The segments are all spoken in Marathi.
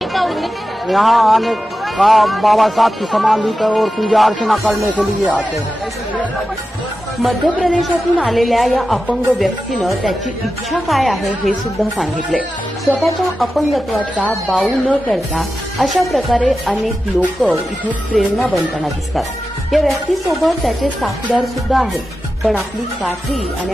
यहाँ आने का बाबा साहब की समाधि का और पूजा अर्चना करने के लिए आते हैं। मध्य प्रदेशातून आलेल्या या अपंग व्यक्तीनं त्याची इच्छा काय आहे हे सुद्धा सांगितले. स्वतःच्या अपंगत्वाचा बाऊ न करता अशा प्रकारे अनेक लोक इथे प्रेरणा बनताना दिसतात. या व्यक्तीसोबत त्याचे साथीदार सुद्धा आहेत. पण आपली काठी आणि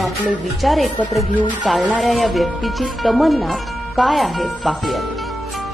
आपले विचार एकत्र घेऊन चालणाऱ्या या व्यक्तीची तमन्ना काय आहे पाहूया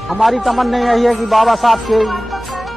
हमारी तमन्ना यही है कि बाबा साहब के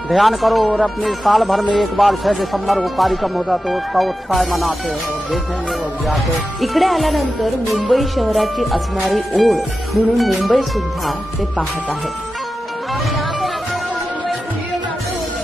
ध्यान करो और अपने साल भर में एक बार छह दिसंबर को कार्यक्रम होता तो उसका उत्साह मनाते हैं और देखेंगे और जाके इकडे आल्यानंतर मुंबई शहराची असणारी ओढ म्हणून मुंबई सुद्धा ते पाहत आहेत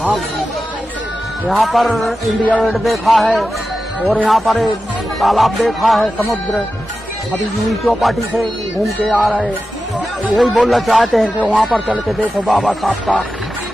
हाँ यहाँ पर इंडिया गेट देखा है और यहाँ पर तालाब देखा है समुद्र अभी यूँ चौपाटी से घूम के आ रहे। हैं यही बोलना चाहते हैं कि वहाँ पर चल के देखो बाबा साहब का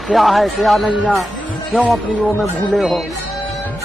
क्या है क्या नहीं है क्यों अपनी वो में भूले हो?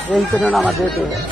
यही प्रेरणा देते हैं।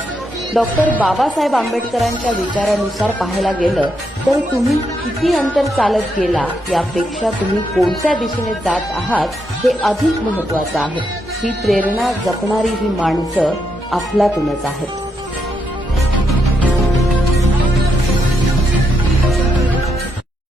डॉक्टर बाबासाहेब आंबेडकरांच्या विचारानुसार पाहायला गेलं तर तुम्ही किती अंतर चालत गेला यापेक्षा तुम्ही कोणत्या दिशेने जात आहात हे अधिक महत्वाचं आहे. ही प्रेरणा जपणारी ही माणसं आपल्यातूनच आहेत.